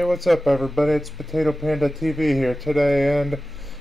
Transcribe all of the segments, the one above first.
Hey, what's up, everybody? It's Potato Panda TV here today, and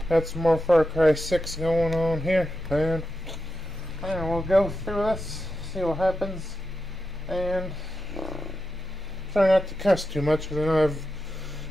got some more Far Cry 6 going on here, and, and we'll go through this, see what happens, and try not to cuss too much, because I know I've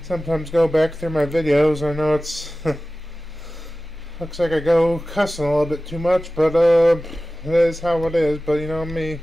sometimes go back through my videos, I know it's, looks like I go cussing a little bit too much, but, uh, it is how it is, but, you know, me,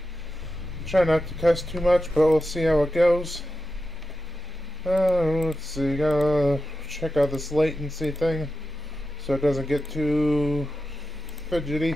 try not to cuss too much, but we'll see how it goes. Uh, let's see, check out this latency thing so it doesn't get too fidgety.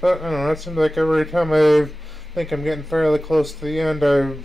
But, I don't know, it seems like every time I think I'm getting fairly close to the end, I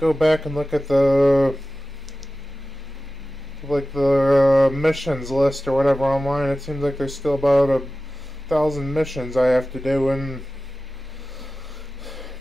go back and look at the like the uh, missions list or whatever online, it seems like there's still about a thousand missions I have to do, and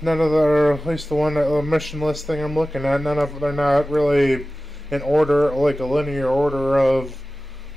none of the, or at least the one the mission list thing I'm looking at, none of they're not really in order, like a linear order of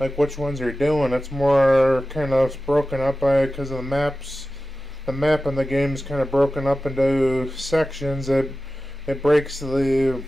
like which ones you're doing. It's more kind of broken up by because of the maps. The map in the game is kind of broken up into sections. It it breaks the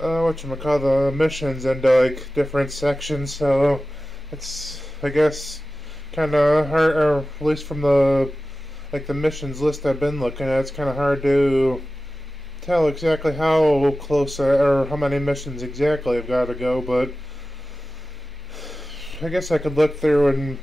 uh, what you call the missions into like different sections. So it's I guess kind of hard, or at least from the like the missions list I've been looking at, it's kind of hard to tell exactly how close I, or how many missions exactly I've got to go, but I guess I could look through and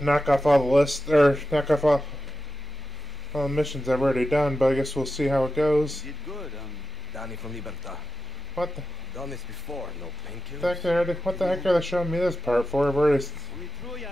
knock off all the list, or knock off all, all the missions I've already done, but I guess we'll see how it goes. Did good, um, Dani from Libertad. What the? Done this before, no painkillers. what the heck are they showing me this part for? I've already,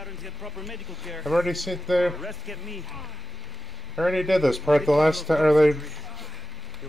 True get proper medical care. I've already seen. The rest get me. I already did this part the last time, or they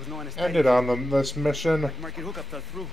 no ended on them this mission. Market hookup fell through.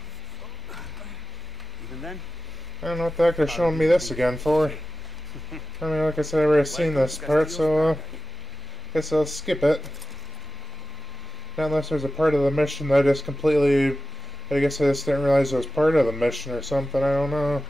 Even then, I don't know what the heck they're showing me this again for. I mean, like I said, I've already seen this part, so uh, guess I'll skip it. Not unless there's a part of the mission that I just completely. I guess I just didn't realize it was part of the mission or something. I don't know.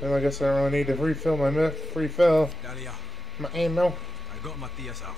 Then I guess I don't really need to refill my mi- refill Dalia, my ammo. I got Matias out.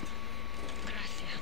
Gracias.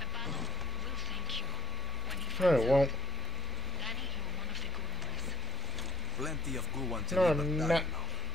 Abano will thank you when he No, finds it out. won't. Dani, you're one of the good boys. Plenty of good ones in No, I'm not. now.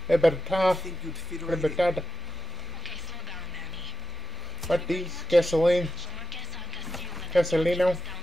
I better I talk. think you'd fit I right better in. talk. Okay, slow down, Dani. What these? Gasoline? So Marquesa and Castillo let Gasolino. the down.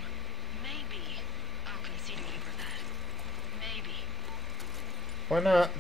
Maybe I'll consider Libertad. Maybe. Why not?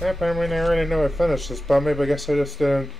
Yep, I mean, I already know I finished this, but maybe I guess I just didn't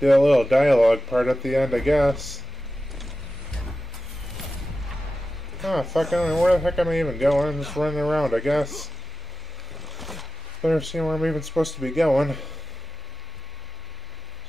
do a little dialogue part at the end, I guess. Oh, fuck, I don't know where the heck am I even going? I'm just running around, I guess. Better see where I'm even supposed to be going.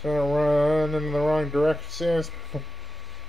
So I run in the wrong direction. See, it's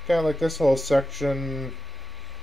got like this whole section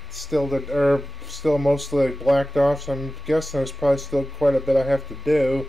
still the or still mostly blacked off, so I'm guessing there's probably still quite a bit I have to do.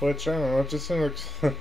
Which I don't know, it just seems like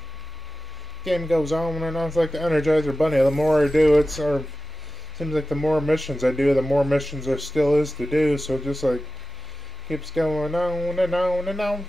game goes on and on. It's like the Energizer Bunny. The more I do, it's or seems like the more missions I do, the more missions there still is to do. So just like keeps going on and on and on,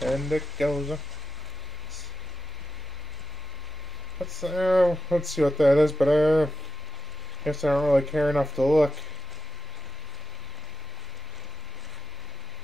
and it goes on. Let's uh, let's see what that is, but uh. Guess I don't really care enough to look.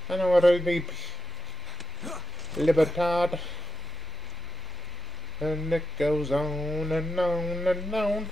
I know what I need. Libertad. And it goes on and on and on.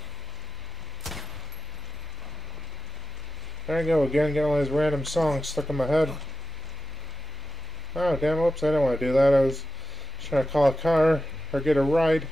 There I go again, getting all these random songs stuck in my head. Oh, damn, whoops, I didn't want to do that. I was trying to call a car or get a ride.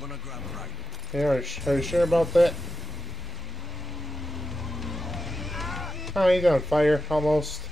Gonna grab right. Yeah, are you, are you sure about that? Oh, he's on fire, almost.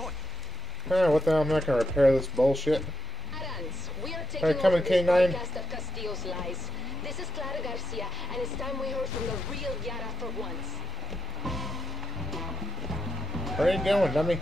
Ah, what the hell, I'm not gonna repair this bullshit. Arans, we are Alright, come in, K9. podcast of Castillo's lies. This is Clara Garcia, and it's time we heard from the real Yara for once. Where are you going, dummy?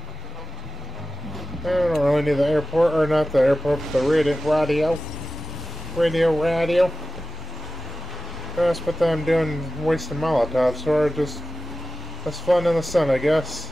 I don't really need the airport, or not the airport, but the radio. Radio. Radio, radio. That's what I'm doing, wasting Molotovs, or just... That's fun in the sun, I guess.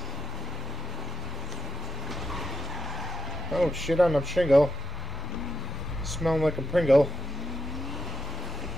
Oh, shit on a shingle. Smelling like a Pringle.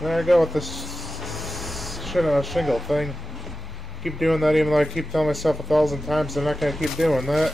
There I go with this shit on a shingle thing. Keep doing that even though I keep telling myself a thousand times I'm not gonna keep doing that.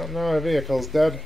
Oh no, my vehicle's dead.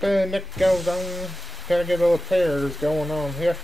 And it goes on. Gotta get a repairs going on here.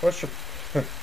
Wish,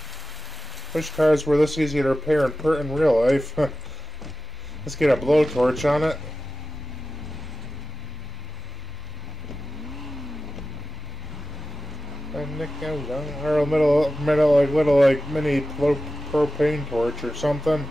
wish cars were this easy to repair in, per in real life. Let's get a blowtorch on it. And it goes on. Or a little, little, like, little, like, mini pro propane torch or something.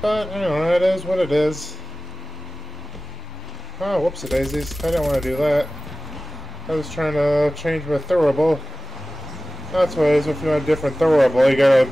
But, don't know, it is what it is. Oh, whoopsie daisies. I didn't want to do that. I was trying to change my throwable. That's is. If you want a different throwable, you gotta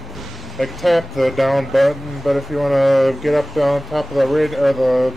like tap the down button. But if you want to get up on top of the rid or the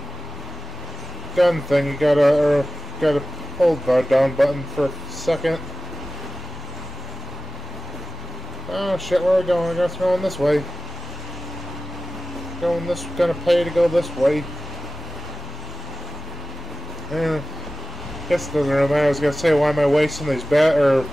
gun thing, you gotta or gotta hold the down button for a second. Oh shit, where are we going? I guess we're going this way. Going this, gonna pay to go this way. Yeah. Guess it doesn't really matter. I was gonna say, why am I wasting these bat or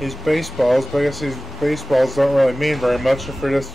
these baseballs? But I guess these baseballs don't really mean very much if we're just.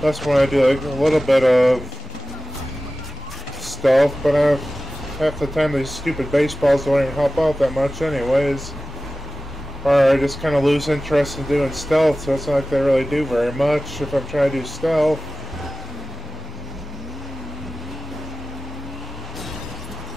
That's when I do like a little bit of stealth, but I, half the time these stupid baseballs don't even help out that much, anyways. Or I just kind of lose interest in doing stealth, so it's not like they really do very much if I'm trying to do stealth.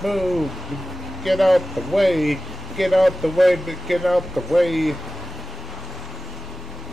Move! Get out the way! Get out the way, get out the way!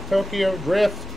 Tokyo Drift!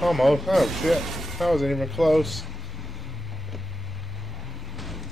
Almost. Oh shit. That wasn't even close.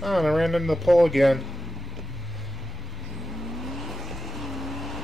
Oh, and I ran into the pole again.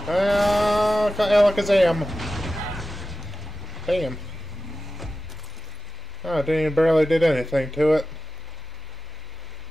Ah, Alakazam! Damn. Oh, didn't barely did anything to it.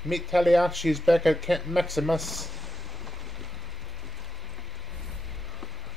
Meet Taliashi's back at Camp Maximus.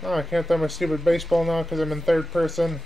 Oh, I can't throw my stupid baseball now because I'm in third person.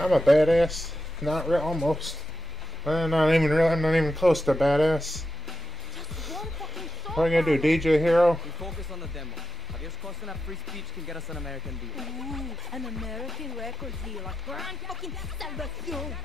I'm a badass. Not real, almost. I'm not even real. I'm not even close to badass. What are you gonna do, DJ Hero? We focus on the demo. Adios Costa and free speech can get us an American deal. Ooh, an American record deal, a grand fucking celebration.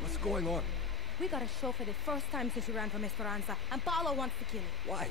What's going on? We got a show for the first time since you ran from Esperanza, and Paulo wants to kill it. Why?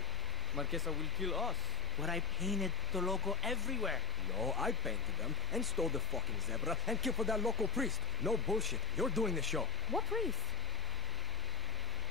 Marquesa will kill us. But I painted the logo everywhere. No, I painted them and stole the fucking zebra and killed for that local priest. No bullshit. You're doing the show. What priest?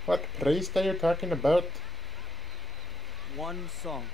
What priest are you talking about? One song.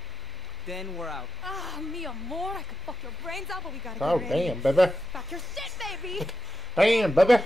Then we're out. Ah, mi amor, I could fuck your brains out, but we gotta Oh, get ready. damn, baby. Back your shit, baby. Damn, baby.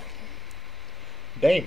Damn.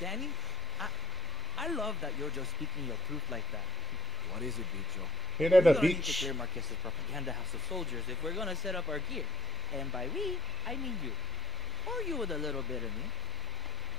Dani, I I love that you're just speaking your truth like that. What is it, Bicho? Hit We're at the gonna need to clear Marquesa's propaganda house of soldiers if we're gonna set up our gear. And by we, I mean you. Or you with a little bit of me.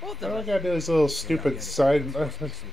Both of All I us. gotta do is little stupid get it. side. Speak some truth.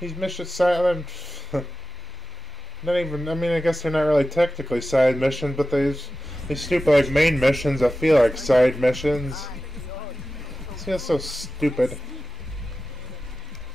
These missions silent. Not even. I mean, I guess they're not really technically side missions, but these these stupid like main missions. I feel like side missions. This feels so stupid.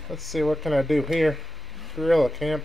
Let's see what can I do here. Guerrilla camp.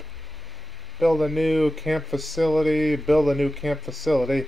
Build a new camp facility. Build a new camp facility.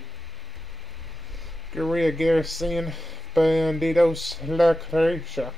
Guerrilla garrison. Bandidos La Creacia.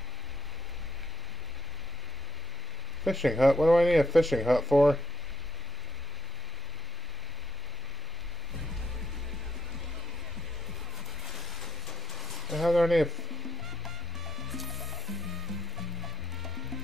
Fishing hut? What do I need a fishing hut for? The do I need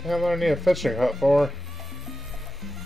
hell do I need a fishing hut for?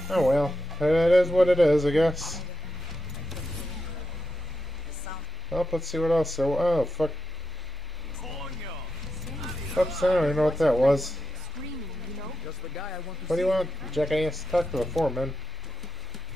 Oh well. It is what it is, I guess. Well, let's see what else. Oh, fuck. Oops, I don't even know what that was. What do you want, jackass? Talk to the foreman.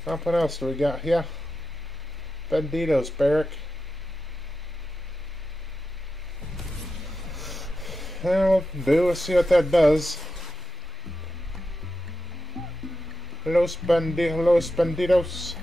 Oh, what else do we got here? Bandito's barrack. Well, do let's see what that does. Los Bandi Los Banditos.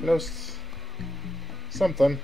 Los something.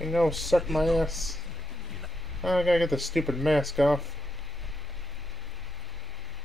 You, know, suck my ass. I gotta get the stupid mask off.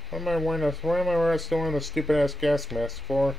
What am I wearing this? Why am I still wearing the stupid ass gas mask for?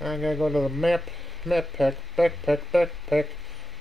I gotta go to the map, map pack, backpack, backpack,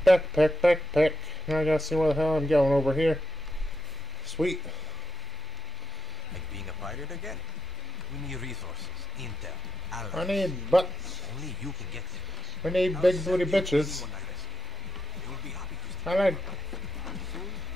backpack, backpack. Now I gotta see where the hell I'm going over here. Sweet. Like being a pirate again? We need resources, intel, allies. I need butts. Only you can get them. We need I'll big booty bitches. anyone I rescue. You'll be happy to stay. I like.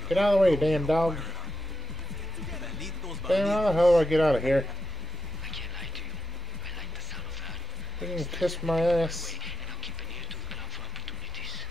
Get out of the way, damn dog. Benditos Damn, how the bandidos. hell do I get out of here? Ground for opportunities.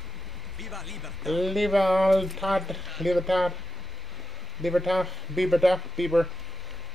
Viva libertad. Libertad, Libertad, Bieber, Bieber,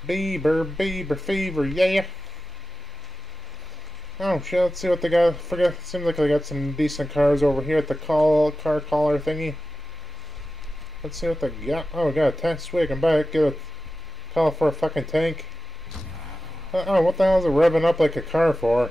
Bieber, Bieber fever, yeah. Oh shit, let's see what they got. Forget, seems like they got some decent cars over here at the call car caller thingy. Let's see what they got. Oh, we got a tank. Sweet, I can buy it. Get a call for a fucking tank. Uh, Oh, what the hell is it revving up like a car for?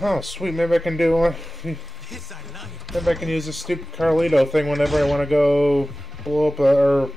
Oh, sweet. Maybe I can do one. Maybe I can use this stupid Carlito thing whenever I want to go blow up uh, or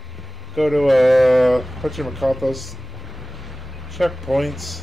go to uh what checkpoints.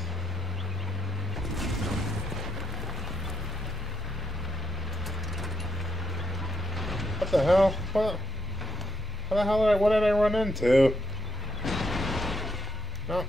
What the hell? What? What the hell did I? What did I run into? No.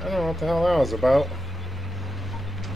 I don't know what the hell that was about.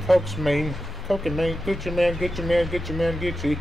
Coke's main. Coke and main. Gucci man, Gucci man, Gucci man, Gucci.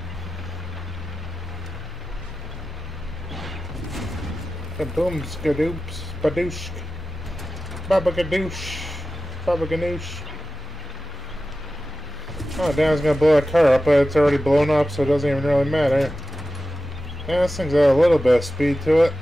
Kaboom, skadoops, badoosh. Baba gadoosh. Baba ganoosh. Oh, Dan's gonna blow a car up, but it's already blown up, so it doesn't even really matter. Yeah, this thing's got a little bit of speed to it.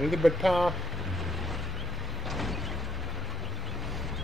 Libertad.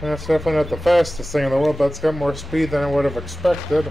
That's definitely not the fastest thing in the world, but it's got more speed than I would have expected.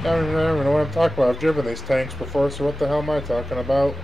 I don't even, know what I'm talking about. I've driven these tanks before, so what the hell am I talking about?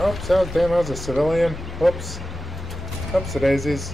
Oops, oh, damn, I was a civilian. Whoops. Oops, daisies.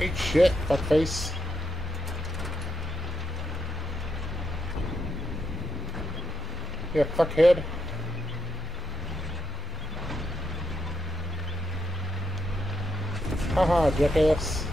Eat shit, fuckface. Yeah, fuckhead. Haha, jackass.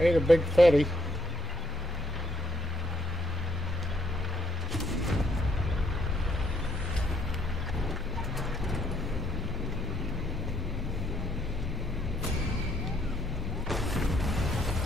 Ain't a big fatty.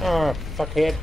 Ah, fuckhead.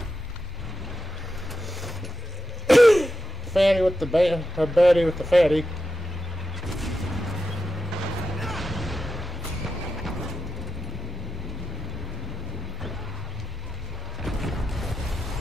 Fatty with the ba- a baddie with the fatty.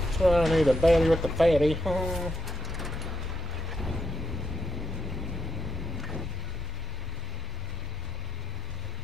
That's why I need a baddie with the fatty. Oh.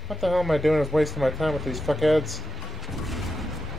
What the hell am I doing is wasting my time with these fuckheads.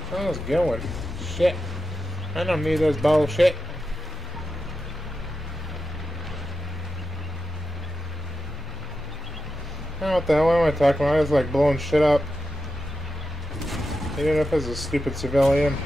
How's it going? Shit. I don't need this bullshit. What the hell am I talking about? I was like blowing shit up. Even if it's a stupid civilian.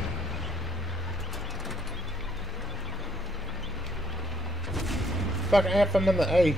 Fuck F him in the A.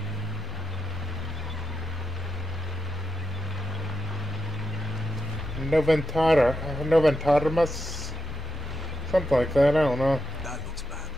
Noventara. Noventarmas? Something like that, I don't know. That looks bad.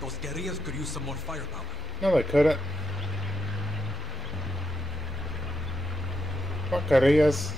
Those guerrillas could use some more firepower. No, they couldn't. Porcarias.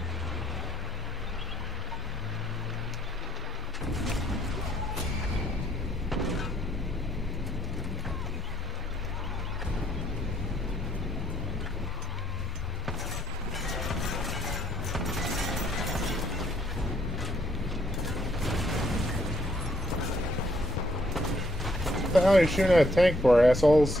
What the hell are you shooting at a tank for, assholes?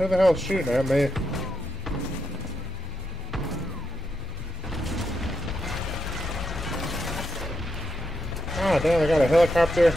Who the hell's shooting at me? Ah, damn, I got a helicopter.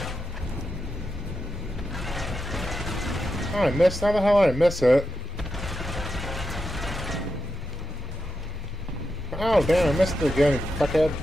Oh, I missed. How the hell did I miss it? Oh, damn, I missed it again, fuckhead.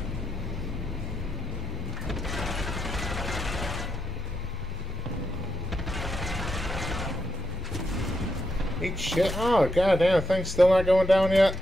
Shit. Oh, goddamn, thing's still not going down yet.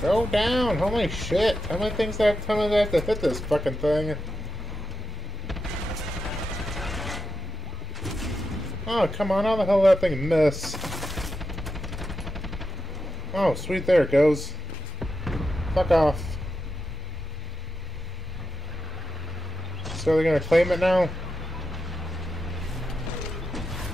Go down! Holy shit! How many things do I have, how many do I have to hit this fucking thing? Oh, come on, how the hell did that thing miss? Oh, sweet, there it goes. Fuck off. So they're gonna claim it now?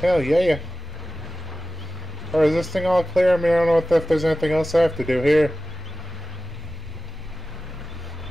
Hell yeah. Or is this thing all clear? I mean, I don't know if, there's anything else I have to do here.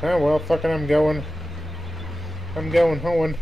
Oh well, fucking I'm going. I'm going home.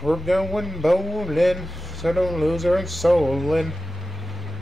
We're going bowling, so don't lose our soul and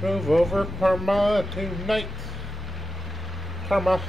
move over Parma tonight. Parma.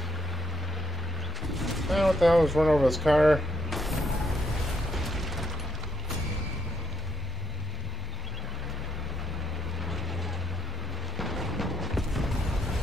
Oh, what the hell was run over this car?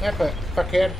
F it, fuckhead.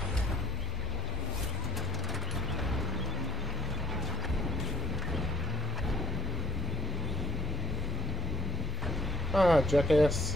Ah, jackass.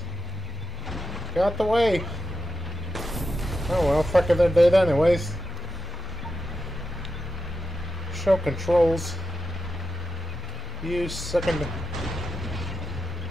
Get out the way. Oh well, fuck it, they're dead anyways. Show controls. Use second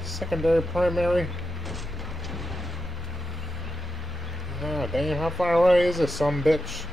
secondary primary. Ah, damn, how far away is this some bitch?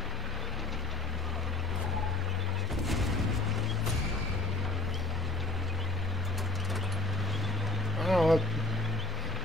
Oh,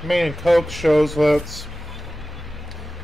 main Coke shows that's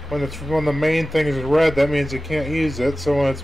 when it's when the main thing is red, that means you can't use it. So when it's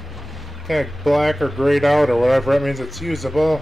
kind of black or grayed out or whatever, that means it's usable.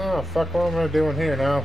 Oh fuck! What am I doing here now?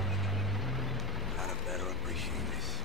Gotta better appreciate this.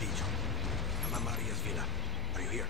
Bicho, I'm at Maria's villa. Are you here?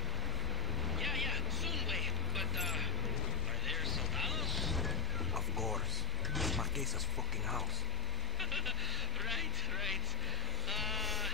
Yeah, yeah, soon, wait. But, uh, are there soldados? Of course. Marquesa's fucking house. right, right. Uh,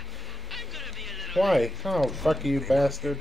I'm gonna be a little... Why? Oh fuck you, bastard!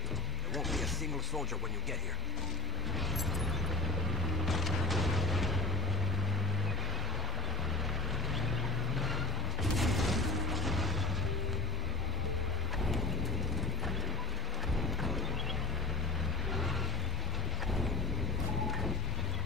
There won't be a single soldier when you get here.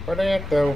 Where they at though?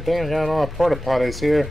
God damn, got all porta potties here.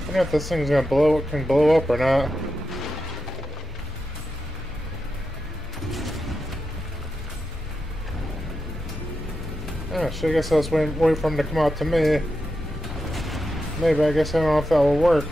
I wonder if this thing's gonna blow can blow up or not. Oh shit, I guess I was waiting, waiting for him to come out to me. Maybe, I guess I don't know if that will work.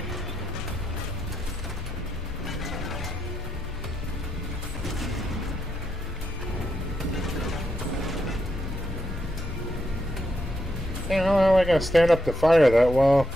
to stand up to fire that well.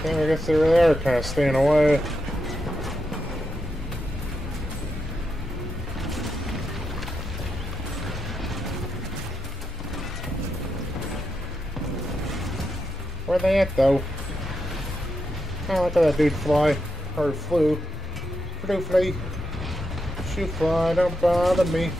Okay, I guess they really are kind of staying away. Where they at though? Oh, look at that dude fly. Or flew. Flew flee. Shoot fly, don't bother me.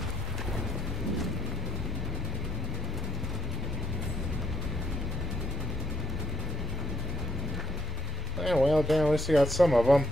Yeah, well, damn, at least you got some of them.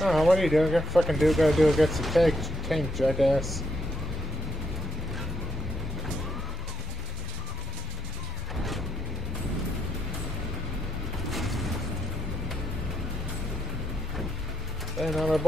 Oh, what are you doing? Fucking dude gotta do against the tank, tank jackass?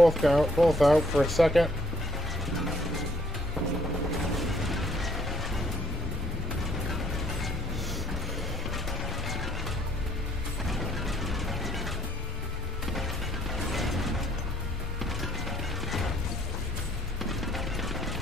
Both out, both out for a second.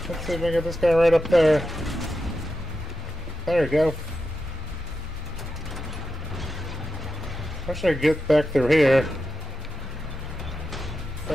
Let's see if can get this guy right up there. There we go. How should I get back through here?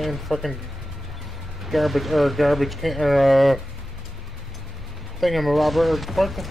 Fucking garbage or garbage can or uh thingamabobber or what the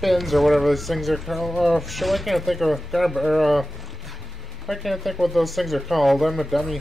bins or whatever those things are called. Oh shit! I can't think of garbage or uh. I can't think what those things are called. I'm a dummy.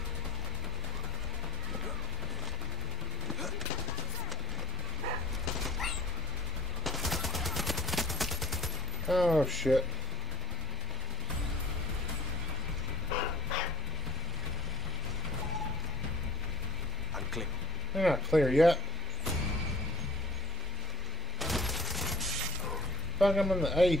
I'm in the A.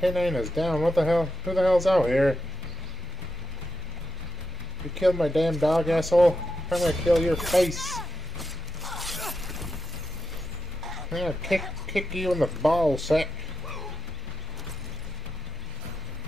K9 is down. What the hell? Who the hell's out here? You killed my damn dog, asshole. I'm gonna kill your face. I'm gonna kick, kick you in the ball sack.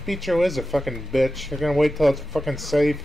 Bicho is a fucking bitch. They're gonna wait till it's fucking safe.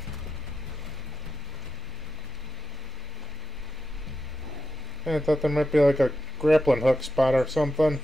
I thought there might be like a grappling hook spot or something.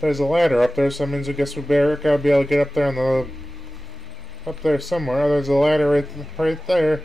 There's a ladder up there, so that means I guess we better gotta be able to get up there on the up there somewhere. There's a ladder right right there.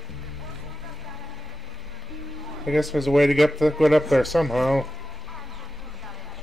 I guess there's a way to get to get up there somehow.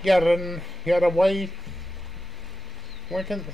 Gotta got a way. Why can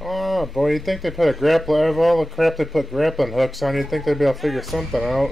Oh boy, you'd think they put a grappling out of all the crap they put grappling hooks on, you'd think they'd be able to figure something out.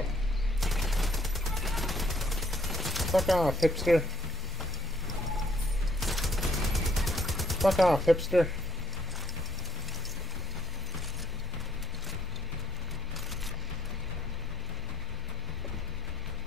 Fuck off, hipster. Fuck off, hipster.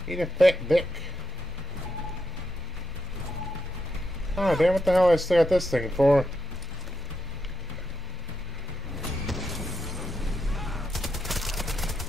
Eat a fat Vic. Oh damn, what the hell I still got this thing for?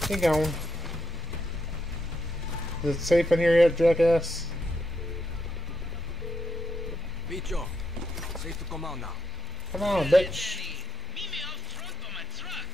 Keep going. Is it safe in here yet, jackass? Bicho, safe to come out now. Come on, bitch. Me out front by my truck.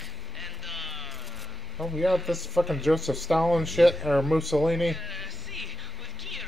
Uh, Oh, we got this fucking Joseph Stalin shit, or Mussolini. uh, see, with gear,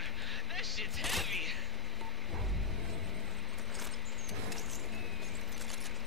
that shit's heavy.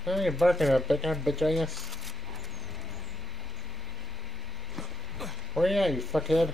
Oh, you're barking at big bitch ass. Where you at, you fuckhead?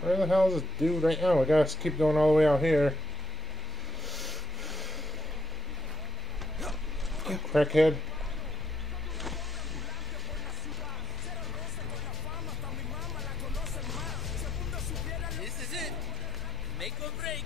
Where the hell is this dude right now? We gotta keep going all the way out here. You crackhead. This is it. Make or break.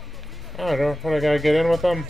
I don't know. I gotta get in with them?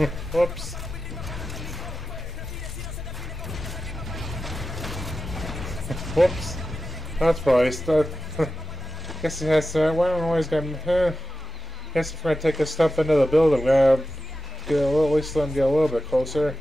Whoops. Whoops. That's probably stuff. Guess he has to. I don't why he's. Uh, guess if we're gonna take this stuff into the building, we gotta get a little, at least let him get a little bit closer.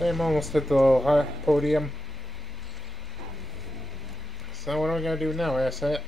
I'm almost at the little high podium. So what am I gonna do now, asset?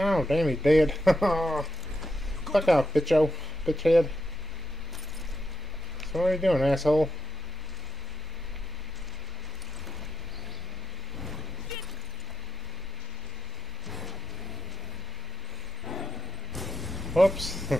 Oh, damn, he's dead. Fuck off, bitcho. Bitch head. So what are you doing, asshole? Whoops.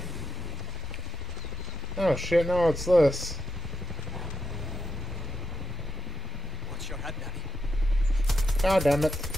oh shit, no, it's this. What's your head, Daddy? God damn it.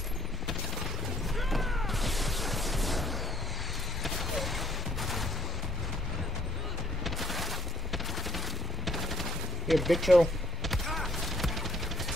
You bitcho.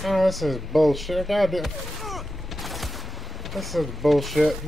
Oh, this is bullshit. God damn. This is bullshit.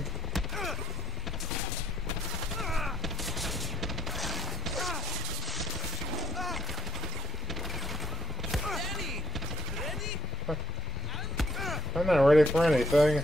I'm not ready for anything.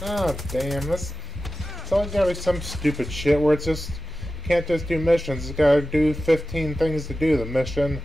Oh, damn. This, it's always gotta be some stupid shit where it's just, can't just do missions. It's gotta do 15 things to do the mission.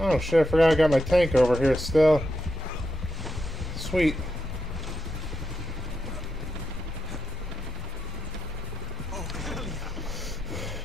Oh shit, I forgot I got my tank over here still. Sweet.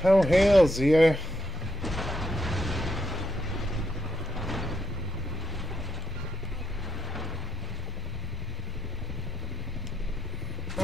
Oh, hails, yeah.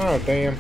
Oh, damn.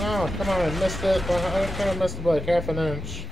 Oh, come on, I missed it. I kind of missed it by like half an inch.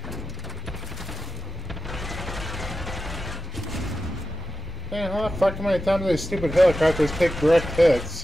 Man, how the fuck many times these stupid helicopters take direct hits?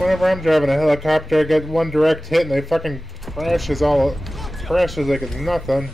Whenever I'm driving a helicopter, I get one direct hit and they fucking crashes all crashes like it's nothing.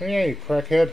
Yeah, you crackhead.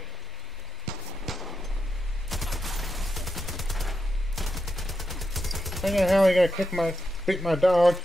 How the hell you gonna kick my beat my dog?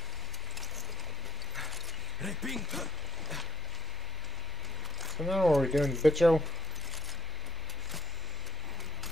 So now what are we doing, bitcho?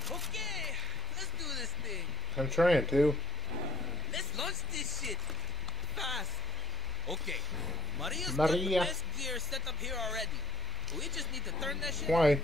Okay, let's do this thing. I'm trying to. Let's launch this shit. Fast. Okay. Maria's Maria. got the best gear set up here already. We just need to turn that shit Why? on.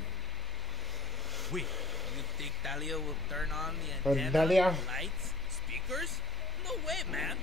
We. You think Talia will turn on the Uh, antenna, Talia? lights, speakers? No way, man.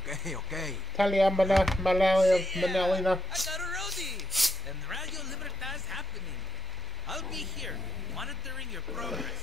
Okay, okay. Talia Mala Malalia Yeah, Manalina. I got a roadie. And Radio Libertad's happening. I'll be here, monitoring your progress.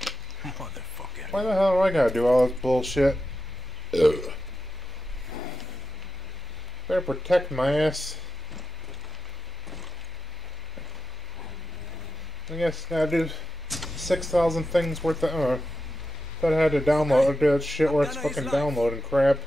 Motherfucker. Why the hell do I gotta do all this bullshit? Ugh. Better protect my ass. I guess I gotta do 6,000 things worth of. Uh, thought I had to download or do that shit where it's fucking downloading crap.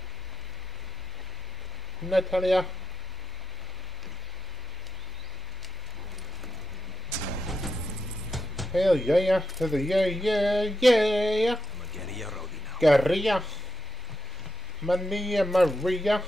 Natalia. Hell yeah, to the yeah, yeah, yeah. I'm gonna get you a roadie now. Garria. Mania Maria.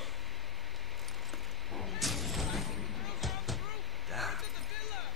Damn.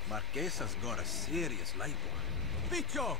Marquesa's got a serious light boy. Bicho!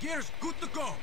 Gear's good to go!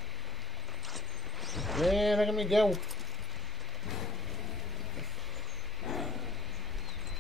Man, look at me go.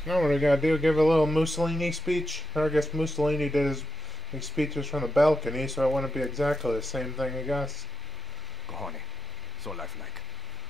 Now what I gotta do? Give a little Mussolini speech? Or I guess Mussolini did his, his speeches from the balcony, so it wouldn't be exactly the same thing, I guess. Cojones. So lifelike.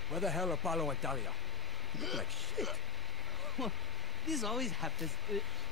Where the hell are Paulo and Talia? Like shit. This always happens.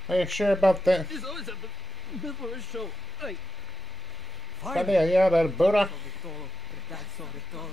Are you sure about that? This always happens before a show. Like, Talia, yeah, that Buddha. Sobre todo,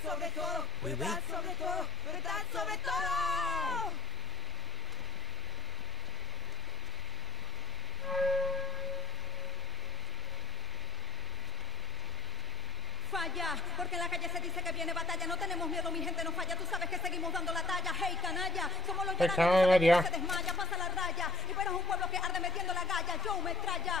Falla, porque en la calle se dice que viene batalla. No tenemos miedo, mi gente no falla. Tú sabes que seguimos dando la talla. Hey, canalla, somos los llanados que se desmaya, pasa la raya. Y pero es un pueblo que arde metiendo la galla. Yo me traya.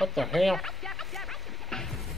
What the hell?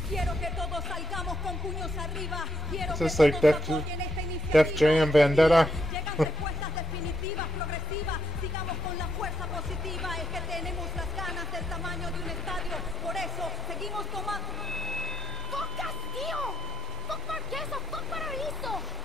Quiero que todos salgamos con puños arriba. Quiero que like todos esta iniciativa. Def Jam Vendetta? Llegan respuestas definitivas, progresivas. Sigamos con la fuerza positiva. Es que tenemos las ganas del tamaño de un estadio. Por eso seguimos tomando.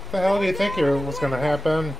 What the hell do you think you was gonna happen?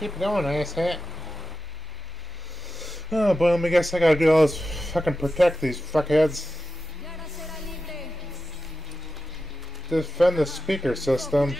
Keep going, asshat. Oh, boom, I guess I gotta do all this fucking protect these fuckheads. Defend the speaker system.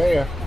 Destruyendo y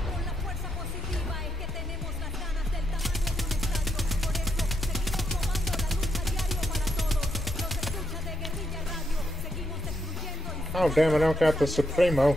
Oh, damn, I don't got the Supremo.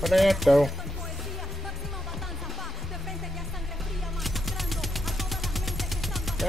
What that though?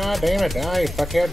God damn it, die, fuckhead.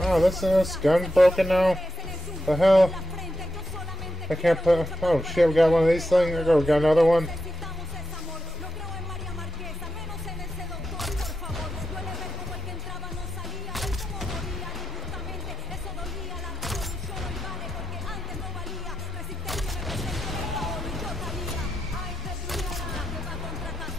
Oh, this is gun broken now. The hell? I can't put. Oh shit, we got one of these things. I go, we got another one.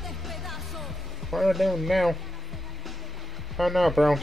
Despedazo. What are we doing now? Oh brown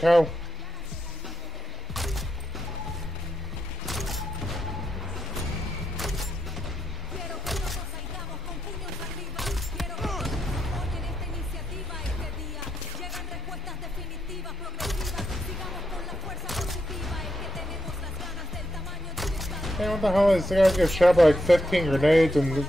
what the hell guys get shot by like 15 grenades and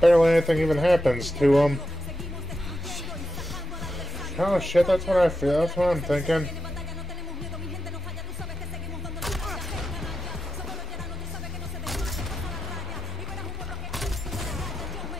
barely anything even happens to them? Oh shit, that's what I feel. That's what I'm thinking.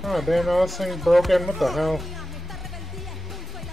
Oh damn, now this thing's broken. What the hell?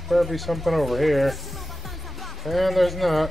Better be something over here. And there's not.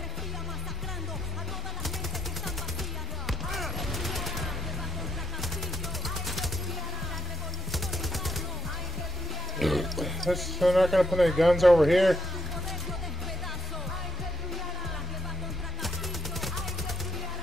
They're not gonna put any guns over here.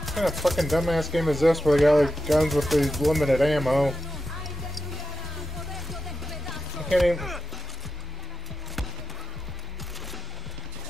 What kind of fucking dumbass game is this where they got like guns with these limited ammo? I can't even.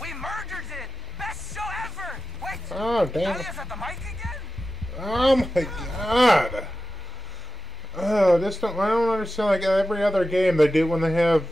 We murdered it! Best show ever! Wait! Oh damn. Alia's at the mic again? Oh my god. Oh, this don't, I don't understand. Like every other game they do when they have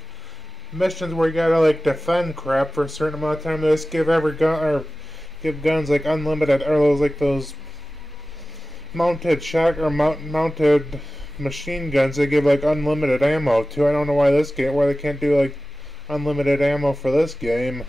missions where you gotta like defend crap for a certain amount of time. They just give every gun or give guns like unlimited or those like those mounted shot or mount, mounted machine guns. They give like unlimited ammo too. I don't know why this game why they can't do like unlimited ammo for this game.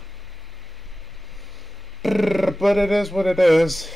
But it is what it is.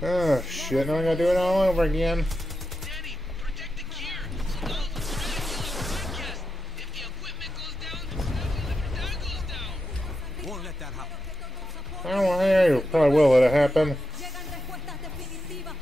Oh shit, now I gotta do it all over again. I don't know how you probably will let it happen. Llegan respuestas definitivas,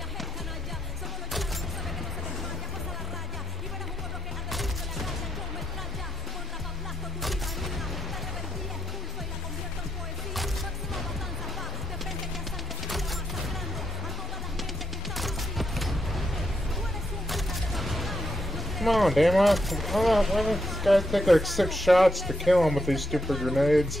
Come on, damn it. Oh, why does this guy take like six shots to kill him with these stupid grenades?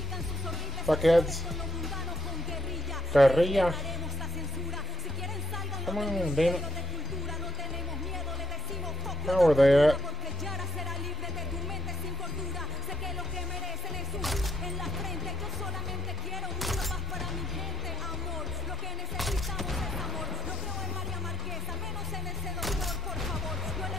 Fuckheads. Guerrilla. Come on, damn it. How are they at?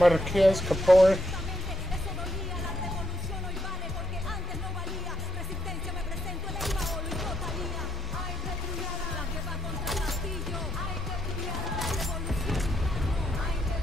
Interno.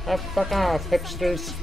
Ay, Ah, fuck off, hipsters.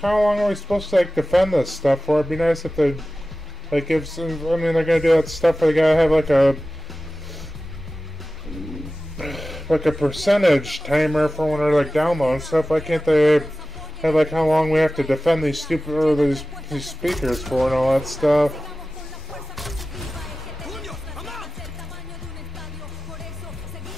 how long are we supposed to like defend this stuff for? It'd be nice if they like if I mean they're gonna do that stuff they gotta have like a like a percentage timer for when they're like downloading stuff. Why can't they have like how long we have to defend these stupid or these these speakers for and all that stuff?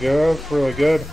Good. That was really good.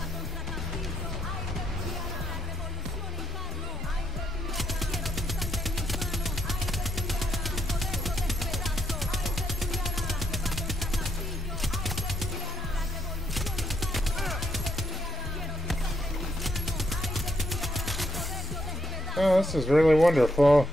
Oh, this is really wonderful.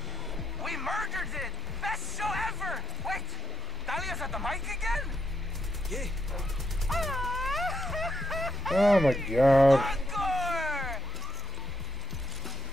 Oh my god.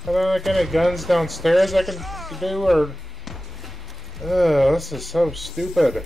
Are there like any guns downstairs I can do or? Ugh, this is so stupid.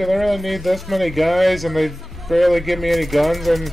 They really need this many guys and they barely give me any guns and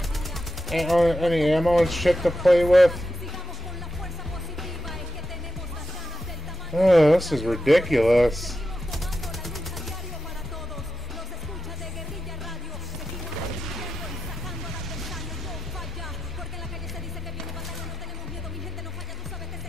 uh, any ammo and shit to play with. Oh, this is ridiculous.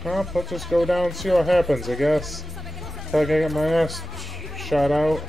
Well, let's just go down and see what happens, I guess. Till I get my ass shot out.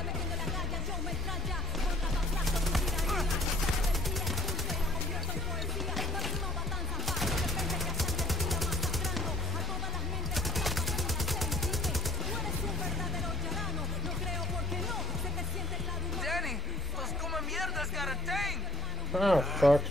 Oh, fuck.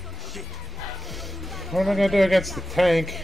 What am I gonna do against the tank?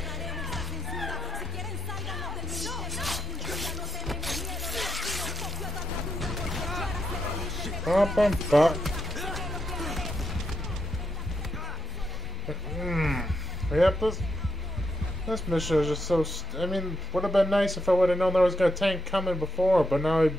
Oh, I'm fucked. Hmm. Yep, this this mission is just so. I mean, would have been nice if I would have known there was a tank coming before, but now I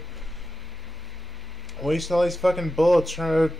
waste all these fucking bullets trying to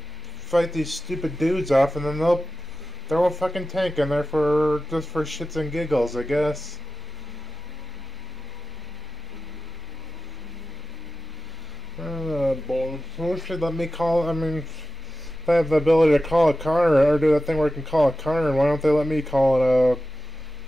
fight these stupid dudes off, and then they'll throw a fucking tank in there for just for shits and giggles, I guess. Uh, who should let me call? I mean, if I have the ability to call a car or do that thing where I can call a car, why don't they let me call it a?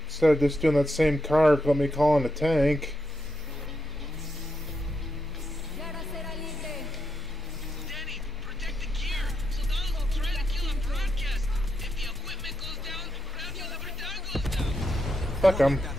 Instead of just doing that same car, let me call in a tank. Fuck 'em.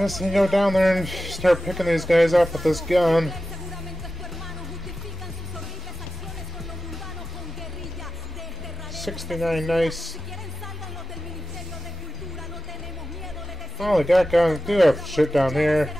guess I go down there and start picking these guys up with this gun. Sixty-nine, nice. Oh, they got guns. Do have shit down here.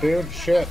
dude. Shit.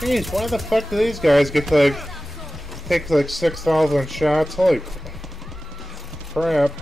Jeez, why the fuck do these guys get to, like, take like 6,000 shots? Holy crap.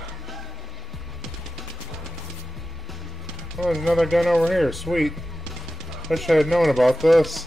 Oh, there's another gun over here. Sweet. Wish I had known about this.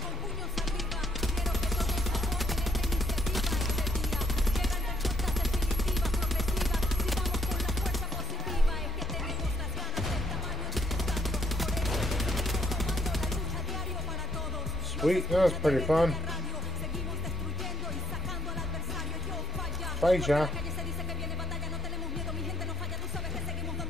Sweet, that was pretty fun. Bye, Jack.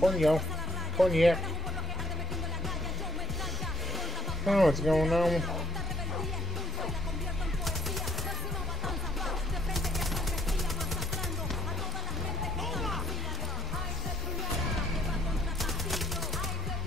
Coño. Cognac. I don't know what's going on.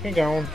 Keep going.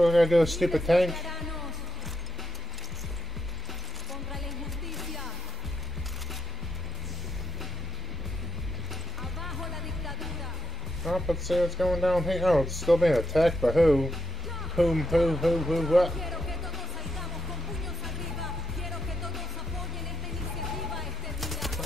what we're gonna do, a stupid tank. Oh, let's see what's going down here. Oh, it's still being attacked by who? Whom, who, who, who, what?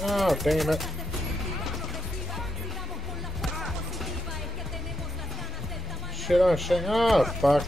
Oh, damn it. Shit on shit. Oh, fuck.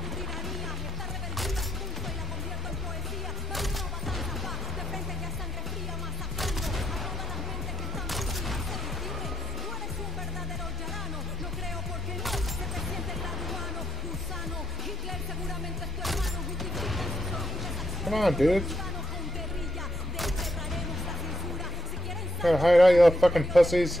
énfasis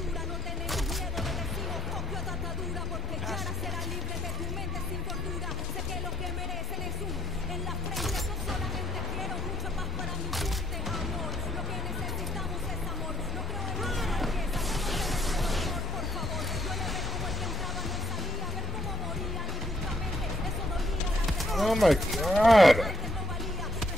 Oh my god!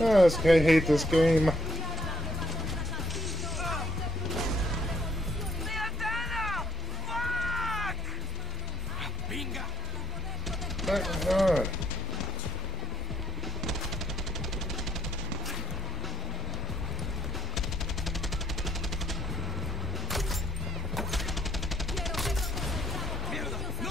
Ah, oh, I hate this game.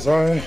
Sorry.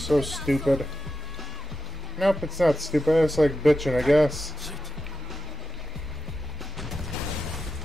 So stupid. Nope, it's not stupid. It's like bitching, I guess.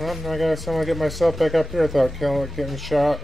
Well, I guess I'm gonna get myself back up here without killing, getting shot.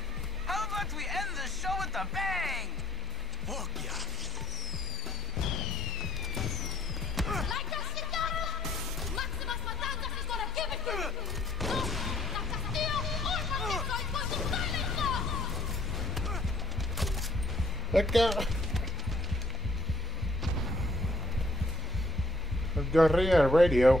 Radio.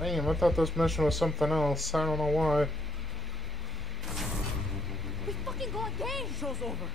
Damn, I thought this mission was something else. I don't know why. We fucking go again! Show's over.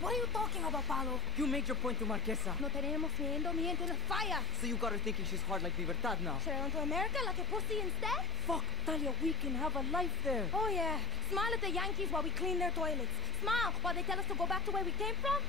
What are you talking about, Paolo? You made your point to Marquesa. No tenemos miedo, mi gente nos falla. So you got her thinking she's hard like Libertad now. Should I run to America like a pussy instead? Fuck, Talia, we can have a life there. Oh yeah, smile at the Yankees while we clean their toilets. Smile while they tell us to go back to where we came from.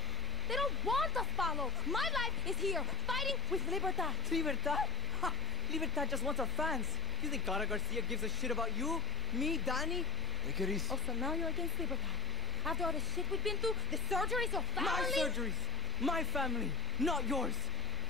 They don't want us, Paolo. My life is here, fighting with Libertad. Libertad? Ha! Libertad just wants our fans. You think Clara Garcia gives a shit about you? Me, Dani? Take it easy. Oh, so now you're against Libertad. After all the shit we've been through, the surgeries, your family. My surgeries, my family, not yours.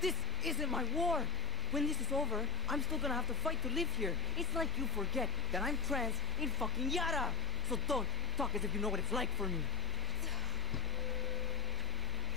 This isn't my war. When this is over, I'm still gonna have to fight to live here. It's like you forget that I'm trans in fucking Yara. So don't talk as if you know what it's like for me.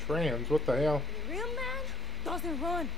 Trans, what the hell? The real man doesn't run.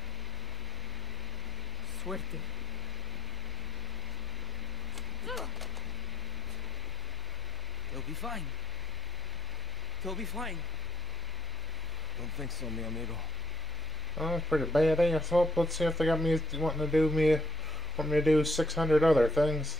Suerte. Ugh. He'll be fine. He'll be fine. Don't think so, mi amigo. Oh, that's pretty badass. Well, let's see if they got me wanting to do me, want me to do 600 other things.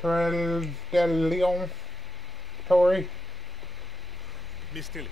Torel del Leon. Tori. Miss Tilly,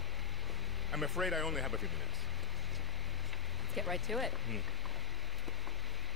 I'm afraid I only have a few minutes. Let's get right to it. Hmm.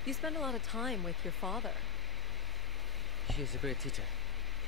You spend a lot of time with your father. She is a great teacher.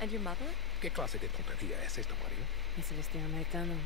And your mother? ¿Qué clase de tontería es esta, Mario? Es el estilo americano.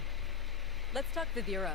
Let's talk Viviro,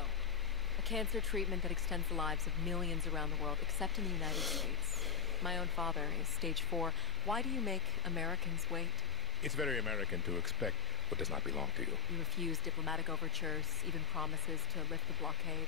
a cancer treatment that extends the lives of millions around the world, except in the United States. My own father is stage four. Why do you make Americans wait? It's very American to expect what does not belong to you. You refuse diplomatic overtures, even promises to lift the blockade.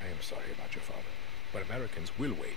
I am sorry about your father, but Americans will wait,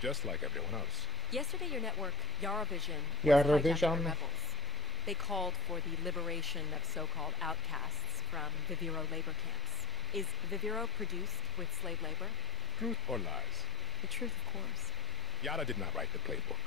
just like everyone else. Yesterday, your network, Yaravision, was Yaravision. hijacked by rebels. They called for the liberation of so-called outcasts from Viviro labor camps. Is Viviro produced with slave labor? Truth or lies? The truth, of course. Yara did not write the playbook.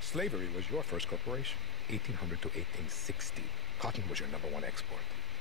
Slavery was your first corporation, 1800 to 1860. Cotton was your number one export.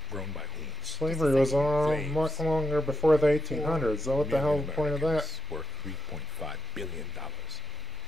Grown by whom? Slavery was on Slaves. much longer before the 1800s. So what the hell is the point of that? Worth 3.5 billion dollars.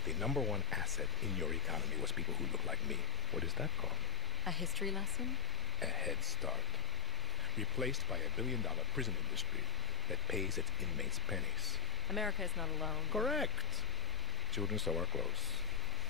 The number one asset in your economy was people who look like me. What is that called? A history lesson? A head start. Replaced by a billion dollar prison industry that pays its inmates pennies. America is not alone. Correct. Children sew our clothes.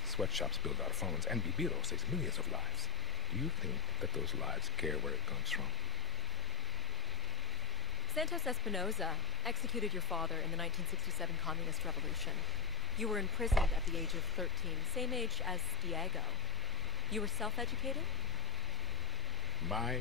Sweatshops build our phones, and Viviro saves millions of lives. Do you think that those lives care where it comes from? Santos Espinosa executed your father in the 1967 Communist Revolution. You were imprisoned at the age of 13, same age as Diego. You were self-educated? My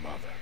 mother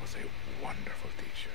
was a wonderful teacher.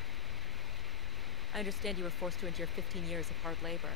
I understand you were forced to endure 15 years of hard labor.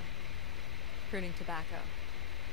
Pruning tobacco.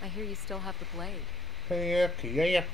I hear you still have the blade. Heck yeah.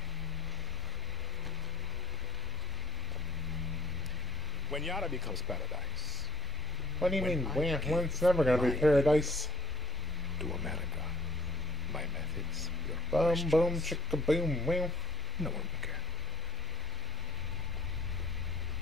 When Yara becomes paradise, What do you When mean, I when? gave it's never gonna be my paradise. to America, my methods, your Boom, boom, questions, chicka, boom, wow. no one will care.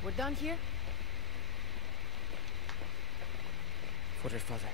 We're done here? For her father.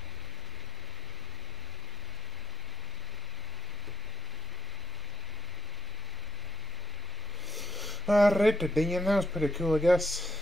Alright, Dan, that was pretty cool, I guess.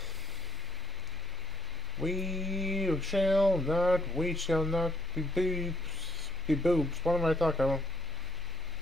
We shall not, we shall not be boobs, be boobs. What am I talking about?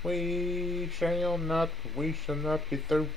We shall not, we shall not be through.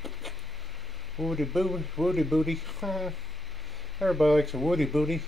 Woody booty, woody booty. Everybody likes a woody booty.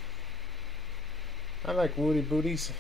I like woody booties.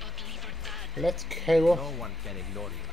About Libertad. Let's go. No one can ignore you,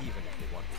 even if they want to.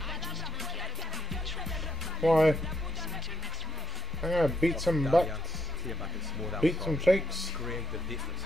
I just want Yara to know the truth. Why? So what's your next move? I'm gonna beat some butts. see if I can smooth out Beat some problems, shakes. Create the differences.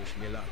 Wish me luck.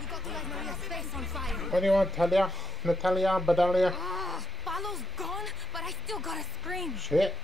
We got to light Maria's face on fire. What do you want, Talia? Natalia? Badalia? Ah, Paolo's gone, but I still gotta scream. Shit.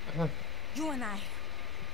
You and I,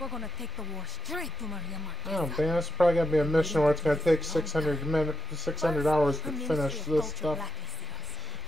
we're gonna take the war straight to Maria I Marquez. don't oh, think probably gonna be a mission where it's gonna take 600 minutes, 600 hours to finish this stuff.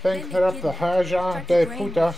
Think that up the Haja de Puta.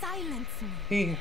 Silence me. He,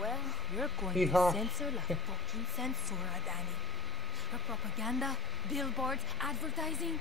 Well, you're going Hee-haw. to censor la fucking censura, Dani. Her propaganda, billboards, advertising,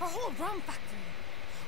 her whole rum factory.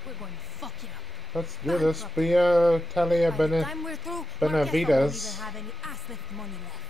We're going to fuck it up. Let's do this. Be uh, Talia Bene. time we're through, Benavides. Marquez won't even have any ass lift money left.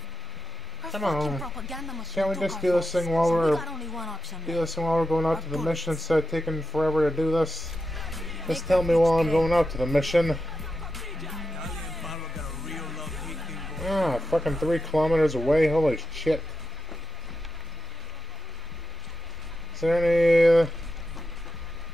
Her Come on. Can't we just do this thing while we're- we got only one option Do this while we're going out to the mission instead of taking forever to do this. Just tell me while I'm going out to the mission. Talia and Pablo got a real love hate thing going Ah, fucking three kilometers away. Holy shit. Is there any, uh,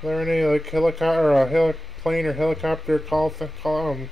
there any like helicopter, or a heli- plane or helicopter call? Call um,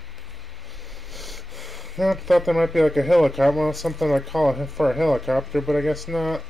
I thought there might be like a helicopter, well, something like call for a helicopter, but I guess not.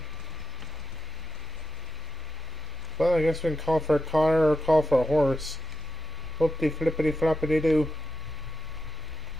Well, I guess we can call for a car or call for a horse. Whoopty flippity floppity doo.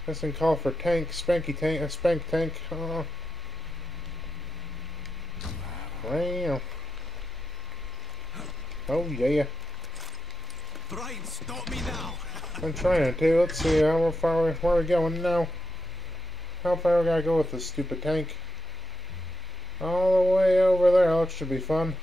We can call for tank, spanky tank, a spank tank. Uh, wow. Oh yeah, Try and stop me now. I'm trying to. Let's see how far we, where are we going now. How far we gotta go with this stupid tank? All the way over there. That should be fun.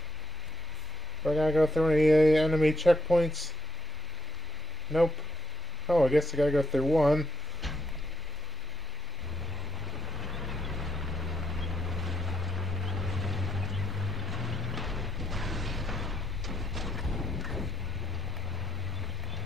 I gotta go through any uh, enemy checkpoints? Nope. Oh, I guess I gotta go through one.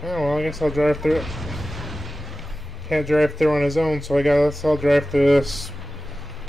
Oh well, I guess I'll drive through it. Can't drive through on his own, so I guess I'll drive through this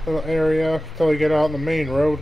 little area till we get out on the main road.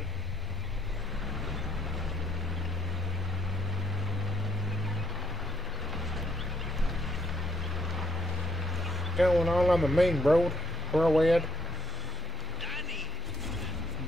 Going on on the main road. Where are we at?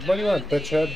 What do you want, bitchhead?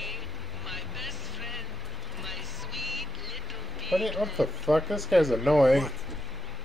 what the fuck? This guy's annoying. What?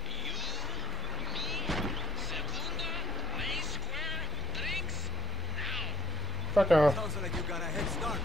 You, me, Segunda, Main Square, drinks, now. Fuck off. Sounds like you got a head start.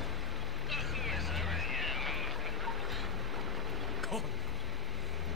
Go.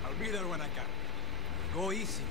I'll be there when I can. Go easy.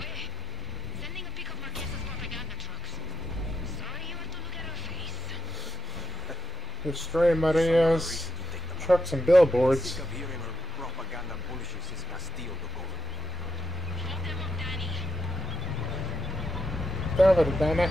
Oye, sending a pic of Marquez's propaganda trucks. Sorry you have to look at her face. Destroy Maria's trucks and billboards. Sick of hearing her propaganda bullshit since Castillo took over. Hold them up, Dani. David, damn it.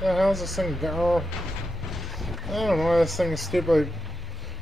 The hell's this thing go? I don't know why this thing is stupid.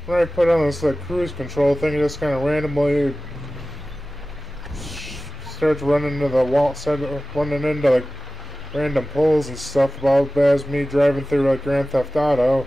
When I put on this like cruise control thing, it just kind of randomly starts running into the wall, running into like random poles and stuff. About as me driving through like Grand Theft Auto.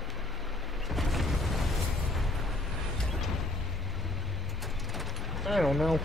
I don't know.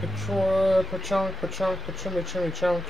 Patrol, pachunk, pachunk, pachimmy, chimmy, chunk.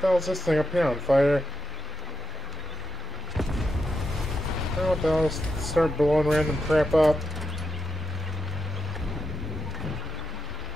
The hell's this thing up here on fire? Oh, what the hell? Start blowing random crap up.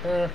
Eh.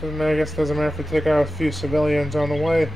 Doesn't, I guess doesn't matter if we take out a few civilians on the way.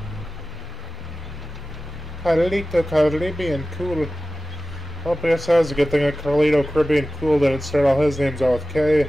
Carlito Caribbean Cool. Well, I guess that was a good thing that Carlito Caribbean Cool didn't start all his names out with K.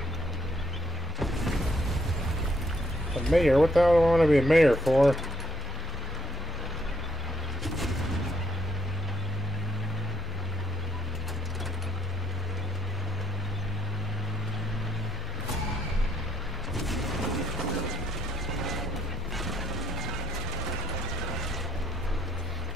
mayor. What the hell do I want to be a mayor for?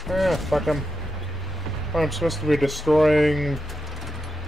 Ah, fuck him. I'm supposed to be destroying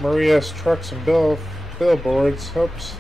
Maria's trucks and bill billboards. Oops.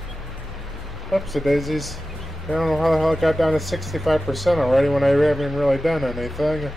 Oopsie daisies. I don't know how the hell it got down to 65% already when I haven't really done anything.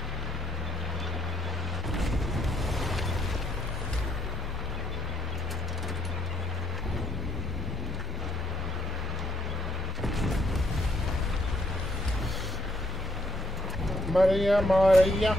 Maria, Maria.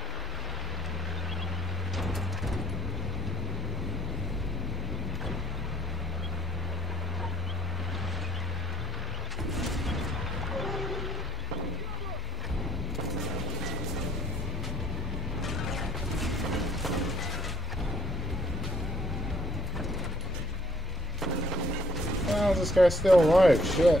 This guy's still alive? Shit.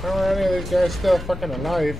How are any of these guys still fucking alive?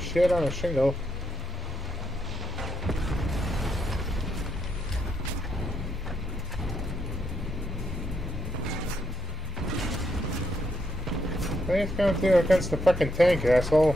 Shit on a shingle. You going do against the fucking tank, asshole?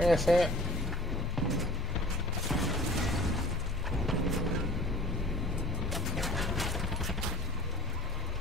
Ass hat.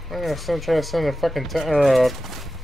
I'm gonna still try to send a fucking or a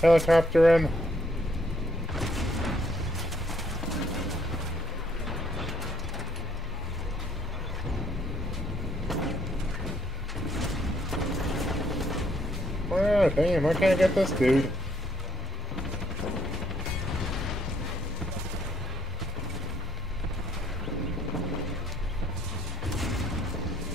helicopter in. Wow, damn, I can't get this dude.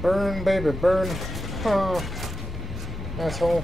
Burn, baby, burn. Huh. Asshole.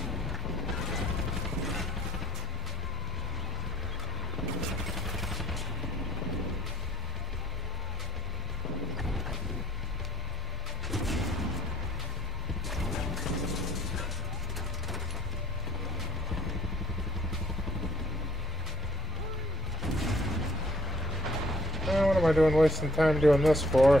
Time doing this for?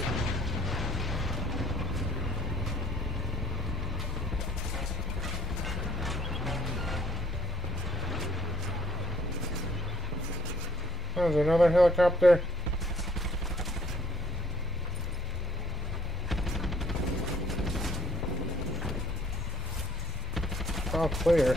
There's another helicopter. All clear.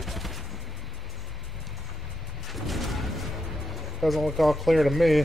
Doesn't look all clear to me.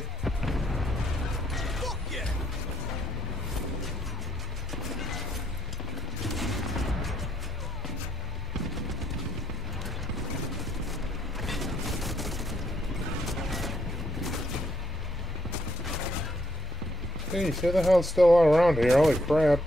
Jeez, who the hell's still all around here? Holy crap.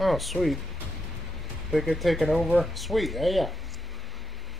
Oh, sweet. They get taken over? Sweet, yeah, yeah.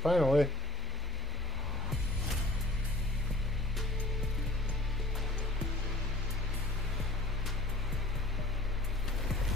Finally.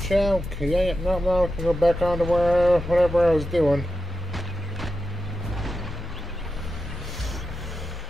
Chow, yeah, no, now I can go back on to where, whatever I was doing.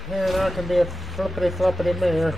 Now I can be a flippity floppity mare.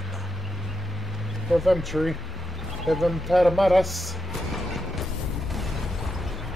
For entry. Of them taramaras.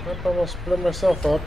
I almost blew myself up.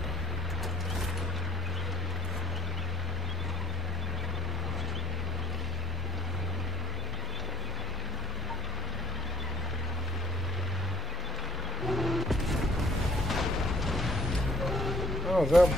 Oh, is that...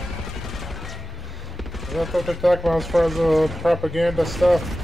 Is that what they're talking about as far as the propaganda stuff?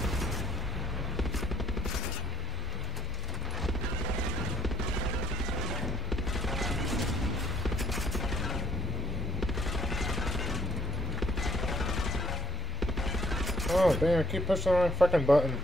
Oh, damn, I keep pushing the wrong fucking button.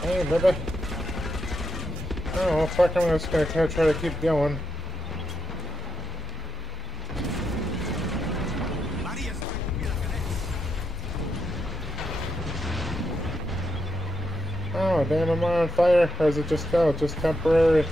Hey, baby. Oh, well, fuck, I'm just gonna try to keep going. On fire? Or is it just, oh, just temporary?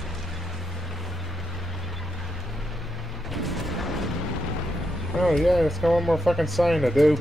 Oh, yeah, it's got one more fucking sign to do.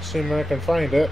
Assuming I can find it.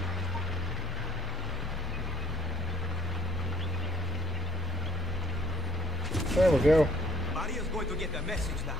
There we go. Maria's going to get the message now.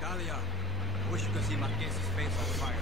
Talia, I wish you could see Marquesa's face on fire.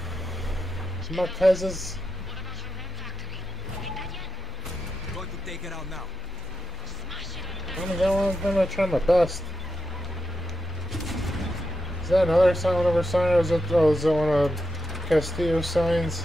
It's Marquesa's. What about her rum factory? Ain't that yet? Going to take it out now. I'm gonna, I'm gonna try my best. Is that another sign over sign, or is it, oh, is it one of Castillo's signs?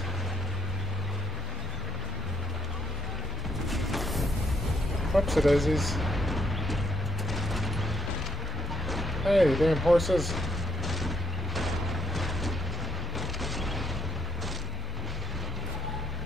Whoopsie daisies. Hey, damn horses.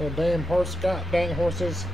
The damn horse, god dang horses.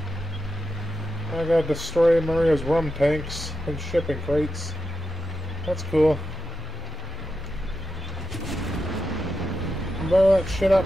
I gotta destroy Maria's rum tanks and shipping crates. That's cool. Blow that shit up.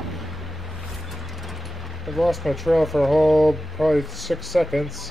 I've lost my trail for a whole probably six seconds.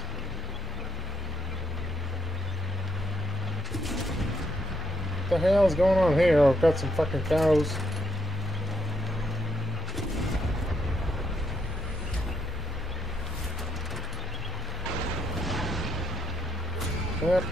What the hell's going on here? I've got some fucking cows.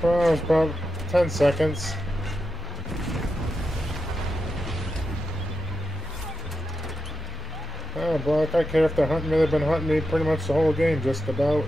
It about 10 seconds. Oh, Black, I care if they're hunting me. They've been hunting me pretty much the whole game, just about.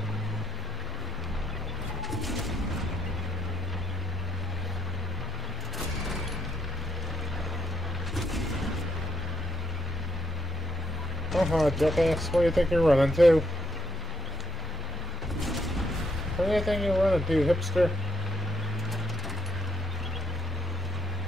Uh-huh, jackass. What do you think you're running to? What do you think you're running to, hipster? Oh,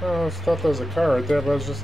I just thought there was a car right there, but I was just...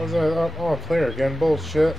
Wasn't it all- all clear again? Bullshit.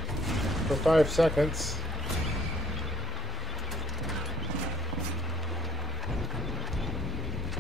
For five seconds.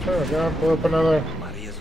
There we go. Blew up another,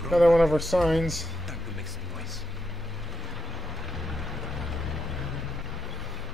another one of our signs.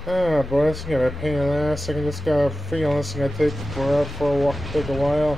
Ah, boy, this is gonna be a pain in the ass. I can just got a feeling this is gonna take forever for a walk, take a while.